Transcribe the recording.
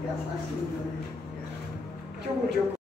que assassino, né? Deixa eu